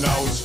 knows.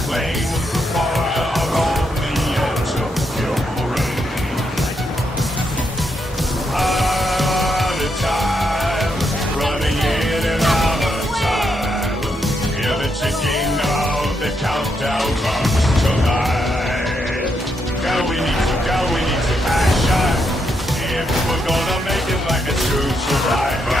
We're gonna make it like a true survivor.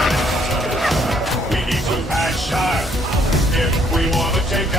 We need if we wanna take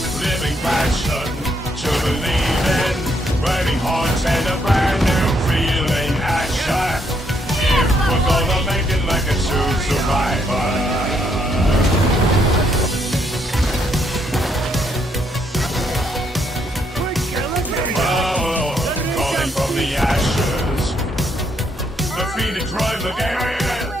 Defeated tribe again.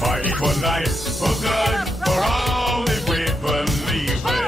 Fighting for life, for good, for all that we believe in.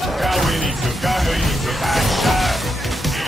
God, we need to, God, we need to action.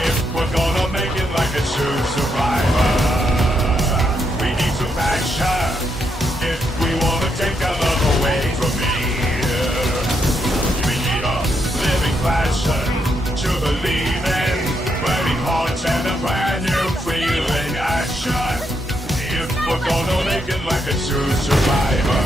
If we're gonna make it like a true survivor. It like a true survivor,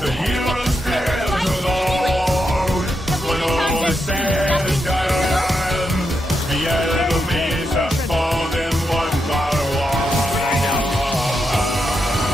the heroes stand alone when all is said and done. The enemies are falling one by one.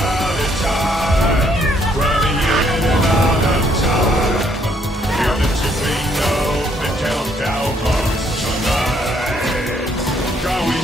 Out of time, running in and out of time. Hear the note, the countdown clocks tonight. God, we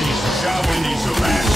God, we need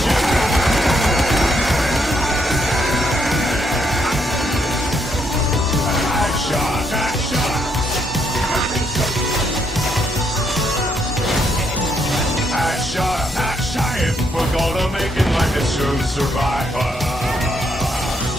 Action, action. If we're gonna make it like a true survivor.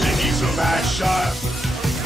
We need some action.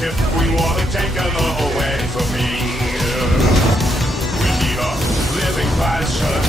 If we wanna take a love away from here. We need a living passion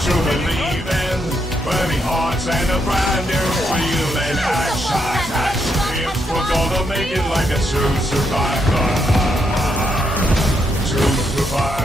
to believe in, burning hearts and a brand new feeling. Action, action. If we're gonna make it like a true survivor, true survivor.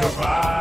Survivor.